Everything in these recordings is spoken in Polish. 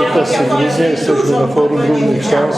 15 grudnia jesteśmy na forum równych szans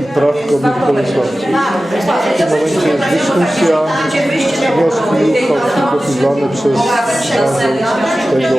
i praw kobiet w Bolesławcu. W tym momencie jest dyskusja, wnioski są przygotowywane przez tego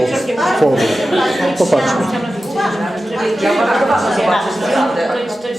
forum. Popatrzmy.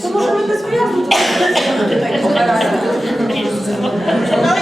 To możemy bez wyjazdu. No i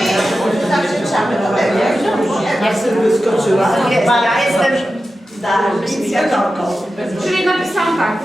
wyskoczyła. Ja jestem inicjatorką.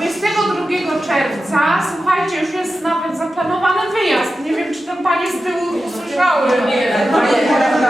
Czyli napisałam tak, 22 czerwca, słuchajcie, już jest nawet zaplanowany wyjazd. Nie wiem, czy tam panie z tyłu usłyszały.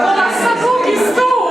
Bo nas za długi stół.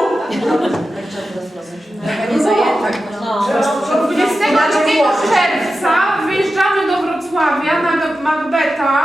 22 czerwca wyjeżdżamy do Wrocławia na Macbeta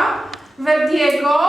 Verdiego.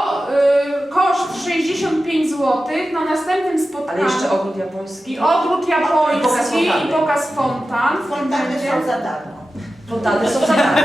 y, Koszt 65 zł. Na następnym Ale spotkaniu. jeszcze ogród japoński. I ogród japoński i pokaz fontan. Fontany są za darmo. Fontany są za darmo.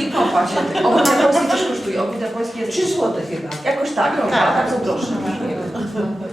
Nie kopa się. Japoński też kosztuje. Ogród japoński jest 3 zł chyba. Jakoś tak. Tak, tak są droższe.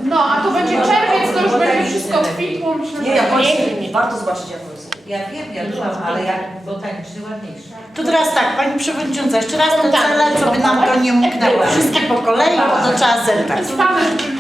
No, a to będzie czerwiec, to już będzie wszystko kwitło. Myślę, Nie, że japoński. Warto zobaczyć japoński. Ja wiem, ja byłam, ale jak botaniczny ładniejszy. To teraz tak, Pani Przewodnicząca, jeszcze raz ten cele, co by nam to nie umknęło. Wszystkie po kolei, bo to trzeba zerkać. Stanę, żeby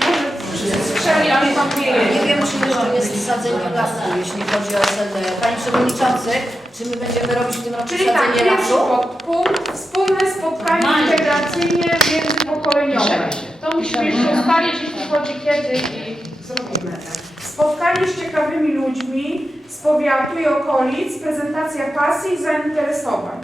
ale nie wiem, czy jeszcze jest sadzenie lasu, jeśli chodzi o SLD. Panie Przewodniczący, czy my będziemy robić w tym roku Czyli tak, sadzenie pierwszy lasu? podpunkt, wspólne spotkanie integracyjne międzypokoleniowe. To musimy jeszcze ustalić, jeśli chodzi kiedy i zrobimy. Spotkanie z ciekawymi ludźmi z powiatu i okolic, prezentacja pasji i zainteresowań.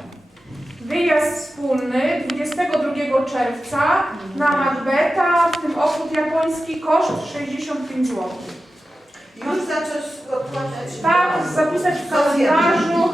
Wyjazd wspólny 22 czerwca na Macbeta, w tym ochód japoński, koszt 65 zł. Już zacząć odkładać. Tak, zapisać w kalendarzu.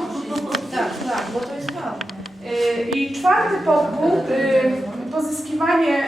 Tak, tak, bo to jest ważne. Y, I czwarty podpunkt, y, pozyskiwanie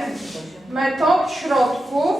metod, środków,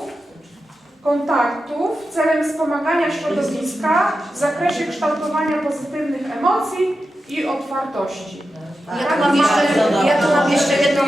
kontaktów celem wspomagania środowiska w zakresie kształtowania pozytywnych emocji i otwartości. Ja tu mam jeszcze, ja tu mam jeszcze jedną